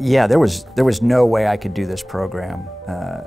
Yeah, there was, there was no way I could do this program uh,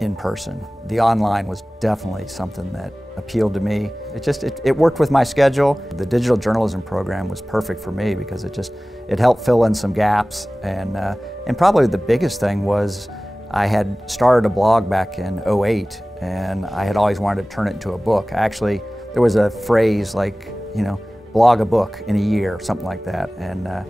in person. The online was definitely something that appealed to me. It just, it, it, worked with my schedule. The digital journalism program was perfect for me because it just, it helped fill in some gaps. And, uh, and probably the biggest thing was I had started a blog back in 08 and I had always wanted to turn it into a book. Actually, there was a phrase like, you know, blog a book in a year, something like that. And uh,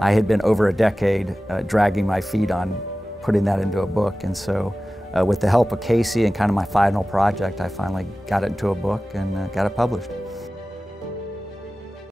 I had been over a decade uh, dragging my feet on putting that into a book. And so uh, with the help of Casey and kind of my final project, I finally got it into a book and uh, got it published.